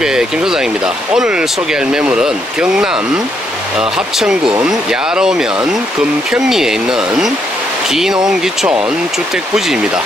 꿀팁의 김 소장입니다. 오늘 소개할 매물은 경남 어, 합천군 야로면 금평리에 있는 기농기촌 주택부지입니다.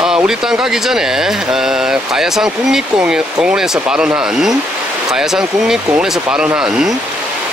아, 우리 땅 가기 전에 어, 가야산 국립공원에서 발원한 가야산 국립공원에서 발원한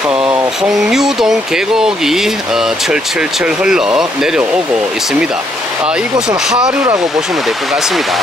어, 홍유동 계곡이 어, 철철철 흘러 내려오고 있습니다. 아, 이곳은 하류라고 보시면 될 것 같습니다.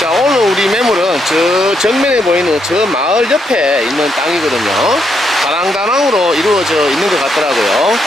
자 오늘 우리 매물은 저 정면에 보이는 저 마을 옆에 있는 땅이거든요. 다랑다랑으로 이루어져 있는 것 같더라고요.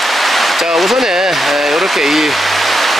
자 우선에 이렇게 이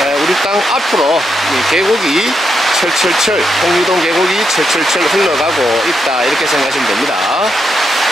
에, 우리 땅 앞으로 이 계곡이 철철철 홍유동 계곡이 철철철 흘러가고 있다 이렇게 생각하시면 됩니다.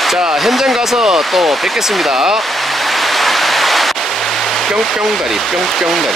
자 현장 가서 또 뵙겠습니다. 뿅뿅다리 뿅뿅다리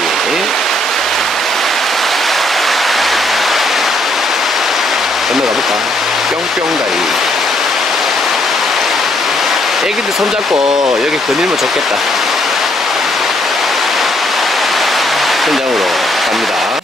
건너가 볼까? 뿅뿅다리. 애기들 손잡고 여기 거닐면 좋겠다. 현장으로 갑니다.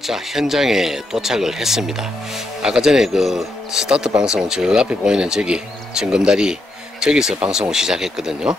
자, 현장에 도착을 했습니다. 아까 전에 그 스타트 방송 저 앞에 보이는 저기 증금다리 저기서 방송을 시작했거든요.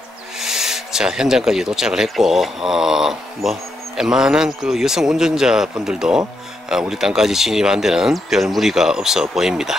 자, 현장까지 도착을 했고, 어, 뭐, 웬만한 그 여성 운전자 분들도 어, 우리 땅까지 진입한 데는 별 무리가 없어 보입니다.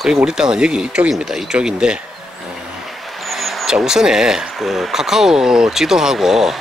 그리고 우리 땅은 여기 이쪽입니다. 이쪽인데 어, 자 우선에 그 카카오 지도하고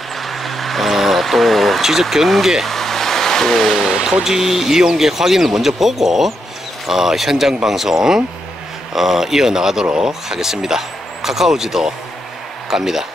어, 또 지적 경계 또 토지 이용객 확인을 먼저 보고 어, 현장 방송 어, 이어나가도록 하겠습니다. 카카오 지도 갑니다.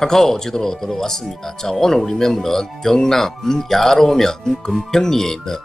카카오 지도로 들어왔습니다. 자, 오늘 우리 매물은 경남 야로면 금평리에 있는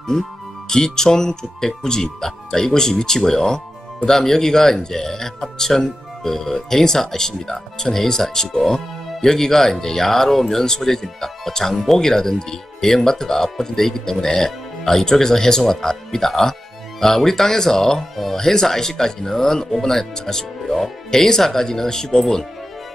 기촌주택 부지입니다. 자, 이곳이 위치고요. 그 다음 여기가 이제 합천 그 해인사 아시입니다. 합천 해인사 아시고 여기가 이제 야로면 소재지입니다. 뭐 장복이라든지 대형마트가 포진되어 있기 때문에 아, 이쪽에서 해소가 다 됩니다. 아, 우리 땅에서 어, 해인사 IC까지는 5분 안에 도착하시고요. 해인사까지는 15분,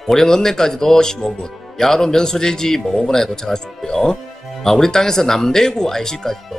고령 읍내까지도 15분, 야로 면소재지 뭐 5분에 도착할 수 있고요. 아, 우리 땅에서 남대구 IC까지도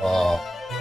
어,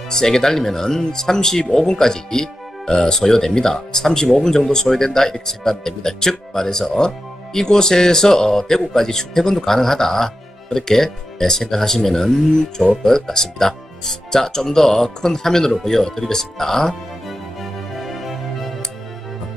세게 달리면은 35분까지 어, 소요됩니다. 35분 정도 소요된다 이렇게 생각됩니다. 즉 말해서 이곳에서 어, 대구까지 출퇴근도 가능하다 그렇게 네, 생각하시면 좋을 것 같습니다. 자, 좀 더 큰 화면으로 보여드리겠습니다.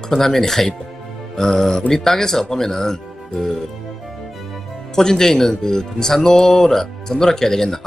큰 화면이 아니고 어, 우리 땅에서 보면은 그 포진되어 있는 그 등산로라 등산로라 해야 되겠나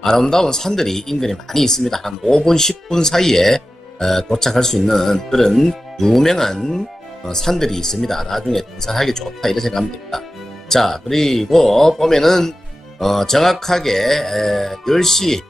아름다운 산들이 인근에 많이 있습니다. 한 5분 10분 사이에 어, 도착할 수 있는 그런 유명한 어, 산들이 있습니다. 나중에 등산하기 좋다 이런 생각하면 됩니다. 자 그리고 보면은 어, 정확하게 에, 10시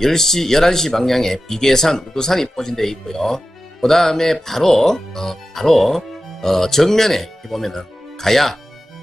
10시 11시 방향에 비계산 우두산이 포진되어 있고요. 그 다음에 바로 어, 바로 어, 정면에 보면은 가야,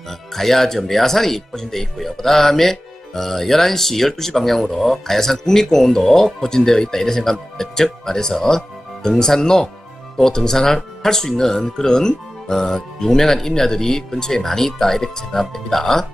어, 가야 저 매화산이 포진되어 있고요. 그 다음에 어, 11시, 12시 방향으로 가야산 국립공원도 포진되어 있다. 이런 생각합니다. 즉 말해서 등산로 또 등산할 수 있는 그런 어, 유명한 임야들이 근처에 많이 있다. 이렇게 생각하면 됩니다.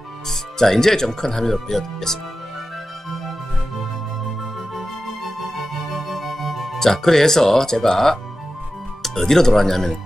자, 이제 좀 큰 화면을 보여드리겠습니다. 자, 그래서 제가 어디로 돌아왔냐면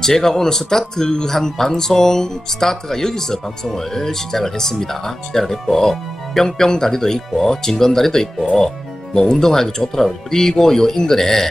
제가 오늘 스타트한 방송 스타트가 여기서 방송을 시작을 했습니다. 시작을 했고 뿅뿅 다리도 있고 진검 다리도 있고 뭐 운동하기 좋더라고요. 그리고 요 인근에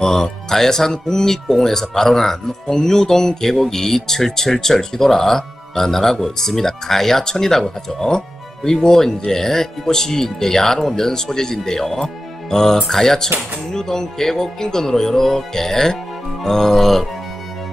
어, 가야산 국립공원에서 발원한 홍유동 계곡이 철철철 휘돌아 어, 나가고 있습니다. 가야천이라고 하죠. 그리고 이제 이곳이 이제 야로 면 소재지인데요. 어, 가야천 홍유동 계곡 인근으로 이렇게 어,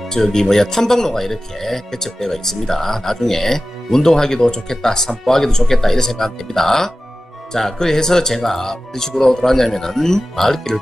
저기 뭐야 탐방로가 이렇게 개척되어 있습니다. 나중에 운동하기도 좋겠다, 산보하기도 좋겠다 이런 생각 됩니다. 자, 그래서 제가 어떤 식으로 돌아왔냐면은 마을길을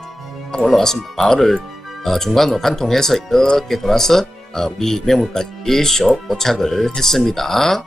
하고 올라왔습니다. 마을을 어, 중간으로 관통해서 이렇게 돌아서 어, 우리 매물까지 쇼 도착을 했습니다.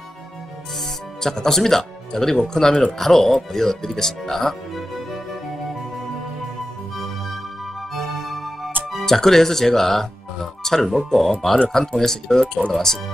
자, 가깝습니다. 자, 그리고 큰 화면을 바로 보여드리겠습니다. 자, 그래서 제가 어, 차를 몰고 마을을 관통해서 이렇게 올라왔습니다.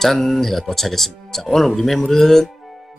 짠! 해가 도착했습니다. 자, 오늘 우리 매물은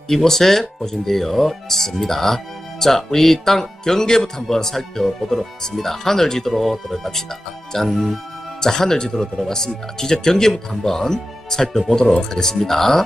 이곳에 포진되어 있습니다. 자, 우리 땅 경계부터 한번 살펴보도록 하겠습니다. 하늘 지도로 들어갑시다. 짠! 자, 하늘 지도로 들어갔습니다. 지적 경계부터 한번 살펴보도록 하겠습니다.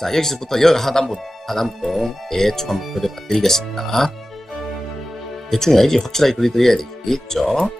자, 여기서부터 여기 하단부, 하단부 대충 한번 그려봐 드리겠습니다. 대충이 아니지. 확실하게 그려드려야 되겠죠.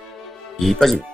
여기까지입니다.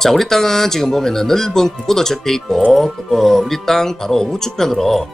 자, 우리 땅은 지금 보면은 넓은 국고도 접해 있고, 어, 우리 땅 바로 우측편으로,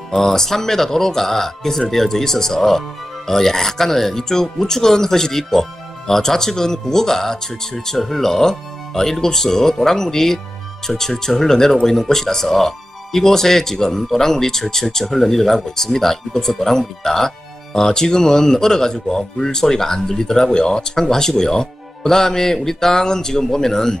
어, 3m 도로가 개설되어져 있어서, 어, 약간은 이쪽 우측은 허실이 있고, 어, 좌측은 국어가 철철철 흘러, 어, 일곱수 또랑물이 철철철 흘러 내려오고 있는 곳이라서, 이곳에 지금 또랑물이 철철철 흘러 내려가고 있습니다. 일곱수 또랑물입니다. 어, 지금은 얼어가지고 물소리가 안 들리더라고요. 참고하시고요. 그 다음에 우리 땅은 지금 보면은,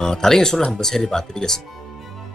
어, 다랭이 수를 한번 세려봐 드리겠습니다.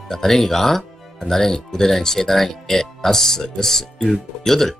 자, 다랭이가 한 다랭이, 두 다랭이, 세 다랭이, 네, 다섯, 여섯, 일곱, 여덟.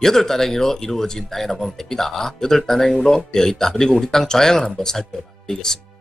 여덟 다랭이로 이루어진 땅이라고 보면 됩니다. 여덟 다랭이로 되어 있다. 그리고 우리 땅 좌향을 한번 살펴봐 드리겠습니다.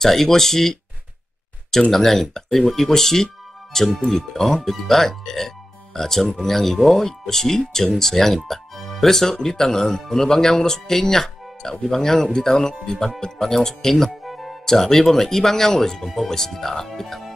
자, 이곳이 정남향입니다. 그리고 이곳이 정북이고요. 여기가 이제 어, 정동향이고 이곳이 정서향입니다. 그래서 우리 땅은 어느 방향으로 속해 있냐? 자, 우리 방향은 우리 땅은 우리 방, 어디 방향으로 속해 있나? 자, 여기 보면 이 방향으로 지금 보고 있습니다.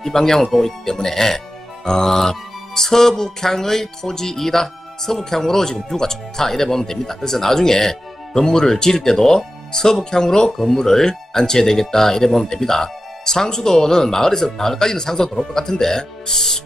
이 방향을 보고 있기 때문에 어, 서북향의 토지이다. 서북향으로 지금 뷰가 좋다. 이래 보면 됩니다. 그래서 나중에 건물을 지을 때도 서북향으로 건물을 안치해야 되겠다. 이래 보면 됩니다. 상수도는 마을에서 마을까지는 상수도 들어올 것 같은데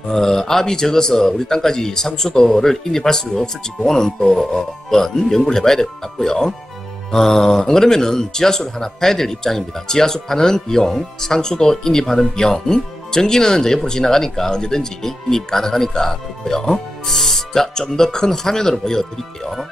어, 압이 적어서 우리 땅까지 상수도를 인입할 수 없을지 그거는 또 어, 한번 연구를 해봐야 될 것 같고요. 어, 안 그러면은 지하수를 하나 파야 될 입장입니다. 지하수 파는 비용, 상수도 인입하는 비용, 전기는 이제 옆으로 지나가니까 언제든지 인입 가능하니까 그렇고요. 자, 좀 더 큰 화면으로 보여드릴게요.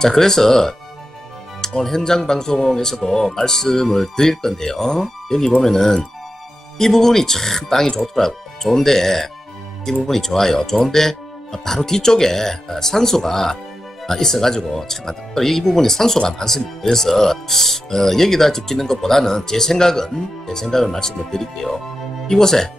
자, 그래서 오늘 현장 방송에서도 말씀을 드릴 건데요. 여기 보면은 이 부분이 참 땅이 좋더라고요. 좋은데 이 부분이 좋아요. 좋은데 바로 뒤쪽에 산소가 있어가지고 참 안타깝더라고요. 이 부분이 산소가 많습니다. 그래서 어, 여기다 집 짓는 것보다는 제 생각은 제 생각을 말씀을 드릴게요. 이곳에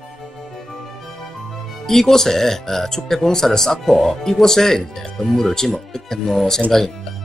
이곳에 어, 축대 공사를 쌓고 이곳에 이제 건물을 지면 어떻겠노 생각입니다.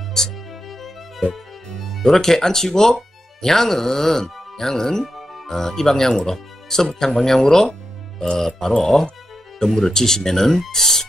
이렇게 앉히고 양은 양은 어, 이 방향으로 서북향 방향으로 어, 바로 건물을 지시면은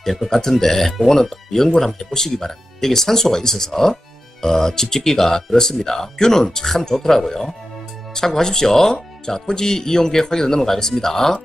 될 것 같은데 그거는 또 연구를 한번 해보시기 바랍니다. 여기 산소가 있어서 어, 집 짓기가 그렇습니다. 뷰는 참 좋더라고요. 참고하십시오. 자 토지 이용 계획 확인으로 넘어가겠습니다.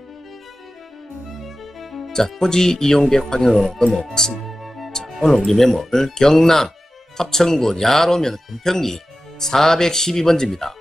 자 토지 이용 계획 확인으로 넘어가겠습니다. 자 오늘 우리 매물 경남 합천군 야로면 금평리 412번지입니다.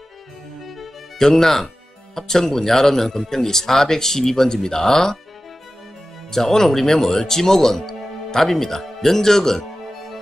경남 합천군 야로면 금평리 412번지입니다. 자 오늘 우리 매물 지목은 답입니다. 면적은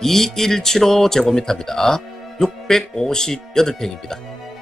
2175 제곱미터입니다. 658평입니다.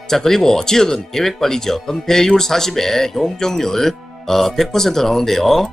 자 그리고 지역은 계획관리지역 건폐율 40에 용적률 어, 100% 나오는데요.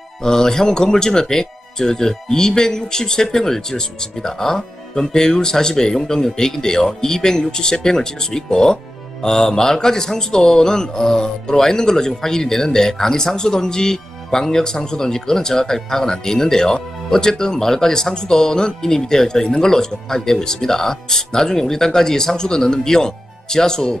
어, 향후 건물 지으면 100, 저, 저, 263평을 지을 수 있습니다. 건폐율 40에 용적률 100인데요. 263평을 지을 수 있고 어, 마을까지 상수도는 어, 들어와 있는 걸로 지금 확인이 되는데 강의 상수도인지 광역 상수도인지 그거는 정확하게 파악은 안 돼 있는데요. 어쨌든 마을까지 상수도는 인입이 되어져 있는 걸로 지금 파악이 되고 있습니다. 나중에 우리 땅까지 상수도 넣는 비용, 지하수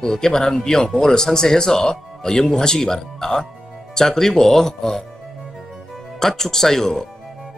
그 개발하는 비용 그거를 상세해서 어, 연구하시기 바랍니다. 자 그리고 어, 가축 사유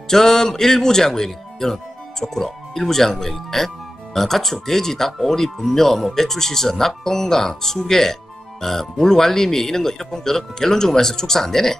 전 일부 제한구역이네. 이는 좋고로 일부 제한 구역이네. 어, 가축, 돼지, 닭, 오리, 분묘, 뭐 배출 시설, 낙동강, 수계, 어, 물 관리미 이런 거 이렇고 저렇고 결론적으로 말해서 축사 안 되네.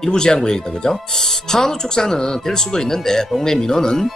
일부 제한 구역이다 그죠? 한우 축사는 될 수도 있는데 동네 민원은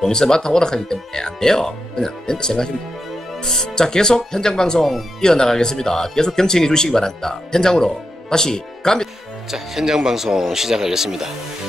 동일세마다 오락하기 때문에 안 돼요. 그냥 안 된다 생각하시면 됩니다. 자 계속 현장 방송 이어나가겠습니다. 계속 경청해 주시기 바랍니다. 현장으로 다시 갑니다. 자 현장 방송 시작하겠습니다.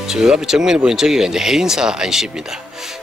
저 앞에 정면에 보이는 저기가 이제 해인사 안시입니다.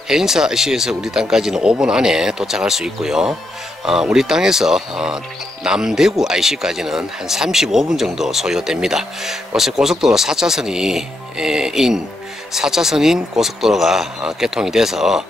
해인사 안시에서 우리 땅까지는 5분 안에 도착할 수 있고요. 어, 우리 땅에서 어, 남대구 IC까지는 한 35분 정도 소요됩니다. 요새 고속도로 4차선이 에, 인 4차선인 고속도로가 어, 개통이 돼서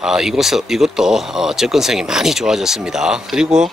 아, 이곳 이것도 어, 접근성이 많이 좋아졌습니다. 그리고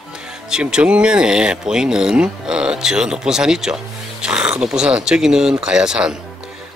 지금 정면에 보이는 어, 저 높은 산 있죠. 저 높은 산 저기는 가야산,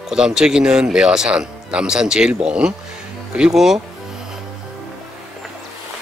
그 다음 저기는 매화산, 남산 제일봉, 그리고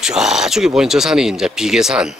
저쪽에 보이는 저 산이 이제 비계산,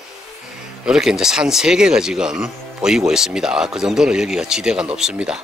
이렇게 이제 산 세 개가 지금 보이고 있습니다. 그 정도로 여기가 지대가 높습니다.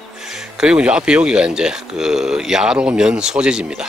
그리고 이제 앞에 여기가 이제 그 야로면 소재지입니다.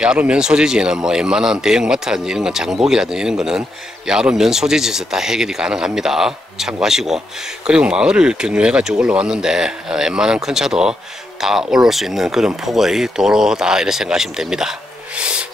야로면 소재지에는 뭐 웬만한 대형마트라든지 이런 건 장복이라든지 이런 거는 야로면 소재지에서 다 해결이 가능합니다. 참고하시고 그리고 마을을 경유해가 쭉 올라왔는데 어, 웬만한 큰 차도 다 올라올 수 있는 그런 폭의 도로다 이렇게 생각하시면 됩니다.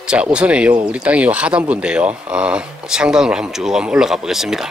자 우선에 요 우리 땅이 요 하단부인데요. 어, 상단으로 한번 쭉 한번 올라가 보겠습니다.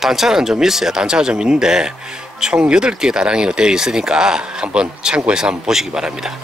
단차는 좀 있어요. 단차가 좀 있는데 총 8개 다량이로 되어 있으니까 한번 참고해서 한번 보시기 바랍니다.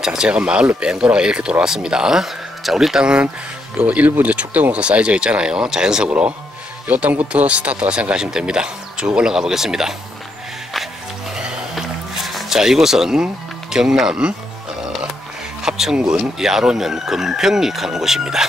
자 제가 마을로 뺑 돌아가 이렇게 돌아왔습니다. 자 우리 땅은 요 일부 이제 촉대공사 사이즈가 있잖아요. 자연석으로. 요 땅부터 스타트가 생각하시면 됩니다. 쭉 올라가 보겠습니다. 자 이곳은 경남 어, 합천군 야로면 금평리 가는 곳입니다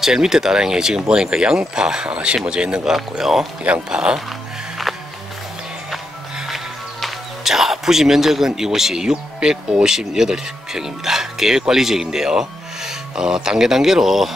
제일 밑에 다랑에 지금 보니까 양파 아, 심어져 있는 것 같고요 양파 자, 부지 면적은 이곳이 658평입니다. 계획관리지역인데요. 어, 단계 단계로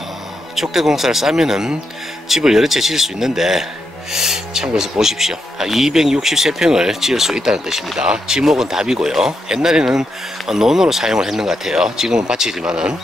촉대공사를 싸면은 집을 여러 채 지을 수 있는데 참고해서 보십시오. 263평을 지을 수 있다는 뜻입니다. 지목은 답이고요. 옛날에는 논으로 사용을 했는 것 같아요. 지금은 밭이지만은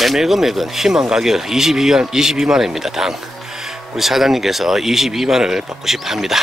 매매 금액은 희망 가격 22만, 22만원입니다. 당. 우리 사장님께서 22만원을 받고 싶어 합니다.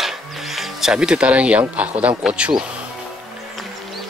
자 밑에 따랑이 양파 그 다음 고추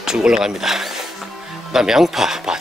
쭉 올라갑니다 그 다음 양파 밭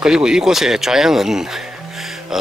그리고 이곳의 좌향은 어,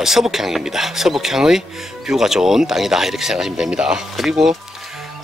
서북향입니다 서북향의 뷰가 좋은 땅이다 이렇게 생각하시면 됩니다 그리고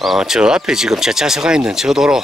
어, 저 앞에 지금 제 차 서가 있는 저 도로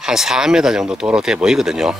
한 4m 정도 도로 돼 보이거든요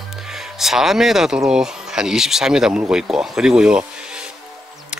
4m 도로 한 24m 물고 있고 그리고 요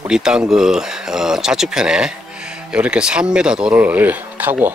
우리 땅그 어, 좌측편에 이렇게 3m 도로를 타고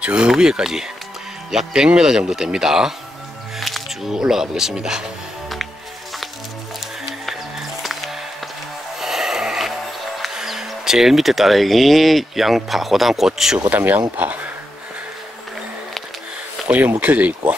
저 위에까지 약 100m 정도 됩니다. 쭉 올라가 보겠습니다. 제일 밑에 따라기 양파, 그 다음 고추, 그 다음 양파. 거기 묵혀져 있고.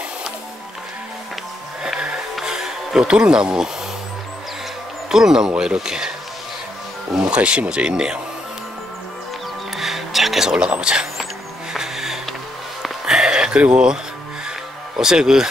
요 두릅나무, 두릅나무가 이렇게 우묵하게 심어져 있네요. 자, 계속 올라가 보자. 그리고 요새 그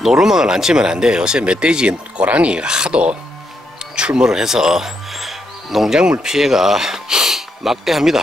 노루망을 안 치면 안 돼요. 요새 멧돼지, 고라니 하도 출몰을 해서 농작물 피해가 막대합니다.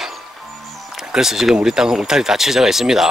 그래서 지금 우리 땅은 울타리 다 쳐져가 있습니다.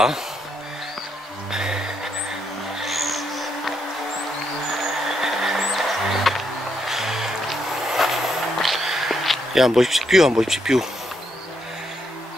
야, 한번 보십시오. 뷰 한번 보십시오. 뷰.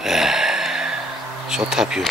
에, 좋다, 뷰.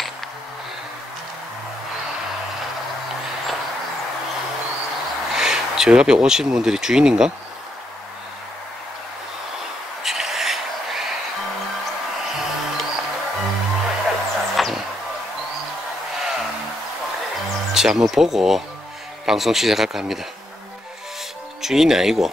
저 앞에 오신 분들이 주인인가? 자, 한번 보고 방송 시작할까 합니다. 주인이 아니고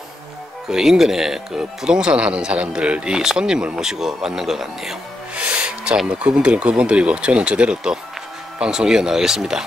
그 인근에 그 부동산 하는 사람들이 손님을 모시고 왔는 것 같네요. 자, 뭐 그분들은 그분들이고 저는 저대로 또 방송 이어나가겠습니다.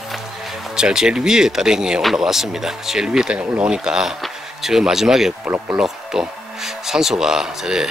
자, 제일 위에 따릉이에 올라왔습니다. 제일 위에 따릉이 올라오니까 저 마지막에 볼록볼록 또 산소가 저래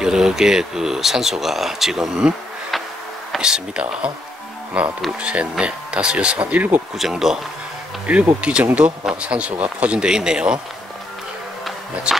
여러 개의 그 산소가 지금 있습니다. 하나, 둘, 셋, 넷, 다섯, 여섯, 한 일곱 구 정도, 일곱 기 정도 어, 산소가 포진되어 있네요. 맞죠?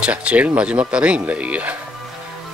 자, 제일 마지막 따릉입니다, 이게.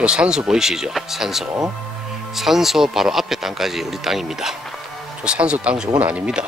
요 산소 보이시죠? 산소. 산소 바로 앞에 땅까지 우리 땅입니다. 저 산소 땅 저건 아닙니다.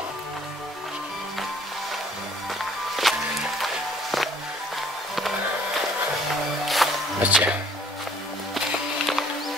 맞지?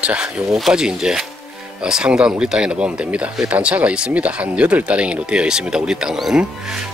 자, 요거까지 이제 어, 상단 우리 땅에 넣어보면 됩니다. 그 단차가 있습니다. 한 8다랭이로 되어 있습니다. 우리 땅은.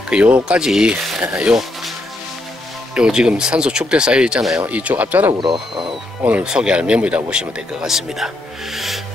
그 요까지, 요, 요 지금 산소 축대 쌓여 있잖아요. 이쪽 앞자락으로 어, 오늘 소개할 매물이라고 보시면 될 것 같습니다.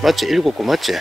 맞지? 일곱 구 맞지?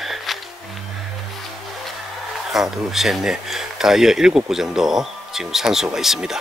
하나, 둘, 셋, 넷. 다 이어 일곱 구 정도 지금 산소가 있습니다.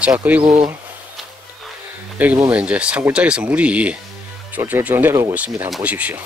자, 그리고 여기 보면 이제 산골짜기에서 물이 쫄쫄쫄 내려오고 있습니다. 한번 보십시오.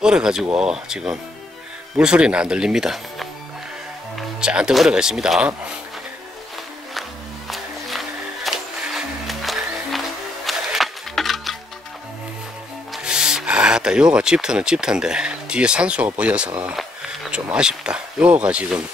얼어가지고 지금 물소리는 안 들립니다. 잔뜩 얼어가 있습니다. 아따 요가 집터는 집터인데 뒤에 산소가 보여서 좀 아쉽다. 요가 지금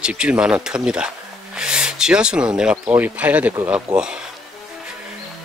집질만한 터입니다. 지하수는 내가 보이 파야 될 것 같고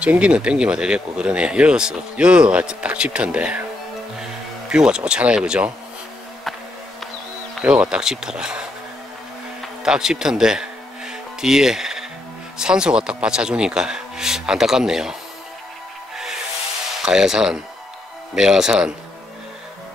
전기는 땡기면 되겠고 그러네. 여기서 여기가 딱 집터인데. 뷰가 좋잖아요 그죠? 여기가 딱 집터라. 딱 집터인데 뒤에 산소가 딱 받쳐주니까 안타깝네요. 가야산 매화산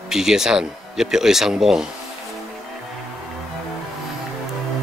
비계산 옆에 의상봉.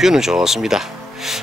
뷰는 좋습니다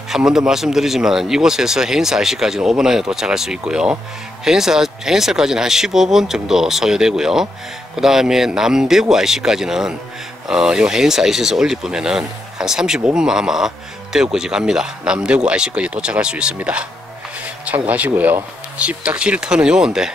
한 번 더 말씀드리지만 이곳에서 해인사 IC까지는 5분 안에 도착할 수 있고요. 해인사, 해인사까지는 한 15분 정도 소요되고요. 그 다음에 남대구 IC까지는 어, 요 해인사 IC에서 올리보면은 한 35분만 아마 대구까지 갑니다. 남대구 IC까지 도착할 수 있습니다. 참고하시고요. 집 딱 질터는 요건데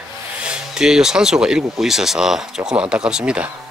뒤에 요 산소가 일곱구 있어서 조금 안타깝습니다.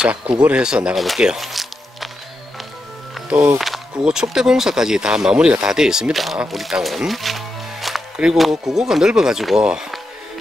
자, 국어를 해서 나가 볼게요. 또, 국어 촉대 공사까지 다 마무리가 다 되어 있습니다. 우리 땅은. 그리고 국어가 넓어 가지고,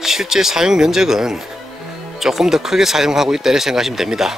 실제 사용 면적은 조금 더 크게 사용하고 있다, 이렇게 생각하시면 됩니다.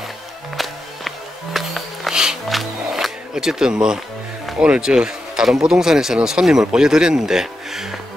어쨌든 뭐, 오늘 저, 다른 부동산에서는 손님을 보여드렸는데,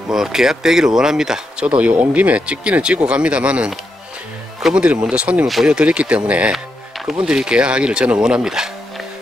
뭐, 계약되기를 원합니다. 저도 온 김에 찍기는 찍고 갑니다만은, 그분들이 먼저 손님을 보여드렸기 때문에, 그분들이 계약하기를 저는 원합니다.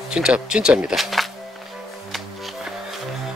진짜 진짜입니다.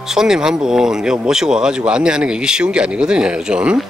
손님 한 분 모시고 와가지고 안내하는 게 이게 쉬운 게 아니거든요 요즘.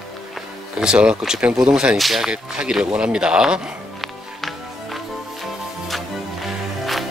그래서 그 주평 부동산이 계약하기를 원합니다.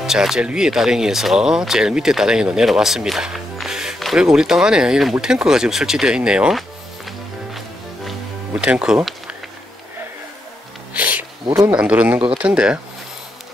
자 제일 위에 다랭이에서 제일 밑에 다랭이로 내려왔습니다. 그리고 우리 땅 안에 이런 물탱크가 지금 설치되어 있네요. 물탱크. 물은 안 들었는 것 같은데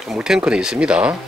물탱크는 있습니다.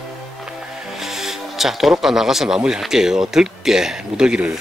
자, 도로가 나가서 마무리 할게요. 들게 무더기를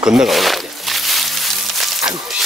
건너가 올라가야 돼. 아이고, 씨.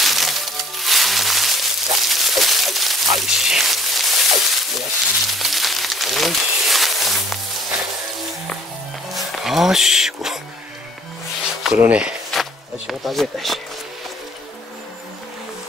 아이씨. 아이씨. 아이고. 그러네. 아이씨, 못하겠다, 씨.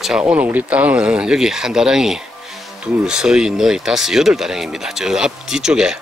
자, 오늘 우리 땅은 여기 한다랑이 둘, 서이, 너희, 다섯, 여덟 다량입니다. 저 앞 뒤쪽에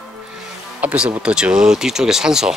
앞에서부터 저 뒤쪽에 산소,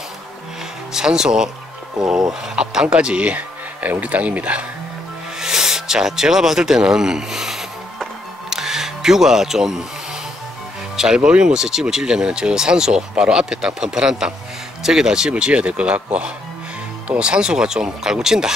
산소 그 앞땅까지 예, 우리 땅입니다. 자, 제가 봤을 때는 뷰가 좀 잘 보이는 곳에 집을 지으려면 저 산소 바로 앞에 땅 펀펀한 땅 저기다 집을 지어야 될 것 같고 또 산소가 좀 갈구친다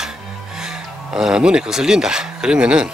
어, 눈에 거슬린다 그러면은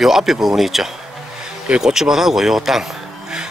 요 앞에 부분이 있죠. 여기 고추밭하고 요 땅.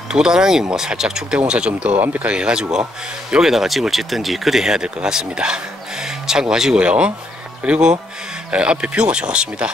두 다랑이 뭐 살짝 축대공사 좀 더 완벽하게 해가지고 여기다가 집을 짓든지 그래 해야 될 것 같습니다. 참고하시고요. 그리고 에, 앞에 뷰가 좋습니다.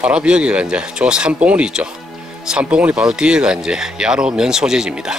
바로 앞에 여기가 이제 저 산봉우리 있죠. 산봉우리 바로 뒤에가 이제 야로 면 소재지입니다.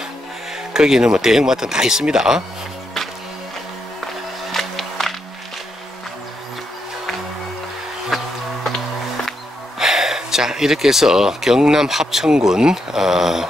거기는 뭐 대형마트 다 있습니다. 자 이렇게 해서 경남 합천군 어,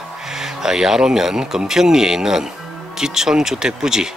아, 야로면 금평리에 있는 기촌주택부지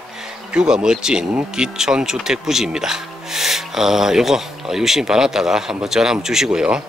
뷰가 멋진 기촌주택부지입니다. 어, 요거 유심 받았다가 한번 전화 한번 주시고요.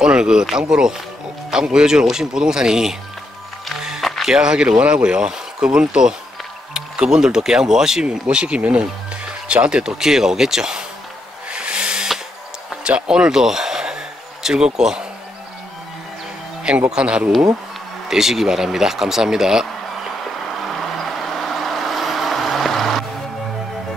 오늘 그 땅 보러 땅 보여주러 오신 부동산이 계약하기를 원하고요. 그분 또 그분들도 그냥 못, 하시, 못 시키면은 저한테 또 기회가 오겠죠. 자, 오늘도 즐겁고 행복한 하루 되시기 바랍니다. 감사합니다.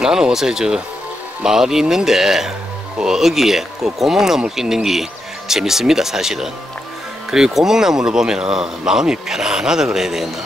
나는 어제 저 마을이 있는데 그 어기에 그 고목나무 있는 게 재밌습니다 사실은. 그리고 고목나무를 보면 마음이 편안하다 그래야 되나?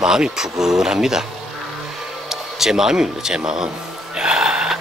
마음이 푸근합니다. 제 마음입니다 제 마음. 야,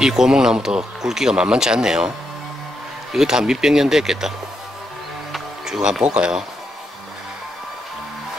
이 고목나무도 굵기가 만만치 않네요. 이것도 한 몇백 년 됐겠다. 쭉 한번 볼까요?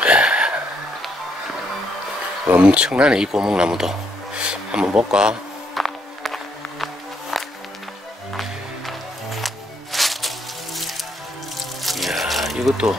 이야, 엄청나네 이 고목나무도. 한번 볼까? 이것도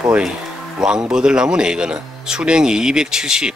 거의 왕버들 나무네, 이거는. 수령이 270.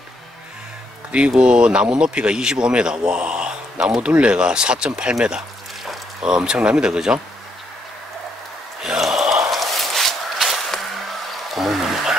그리고 나무 높이가 25m. 와, 나무 둘레가 4.8m. 엄청납니다, 그죠? 이야, 고목나무 봐라.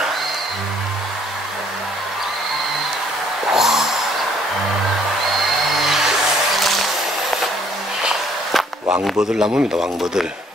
왕버들 나무입니다, 왕버들.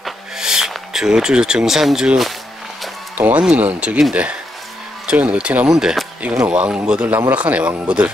저쪽 저 정산 저 동안리는 저긴데 저기는 어티나무인데? 이거는 왕버들 나무라 하네 왕버들.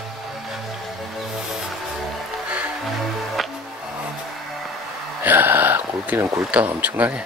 야 굵기는 굵다 엄청나네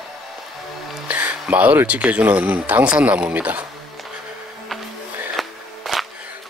마을을 지켜주는 당산나무입니다.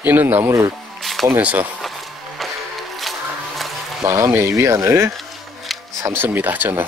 이는 나무를 보면서 마음의 위안을 삼습니다 저는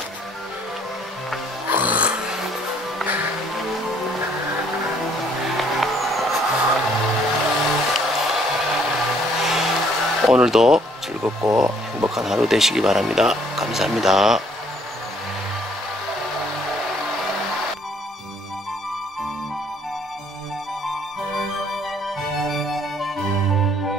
오늘도 즐겁고 행복한 하루 되시기 바랍니다. 감사합니다.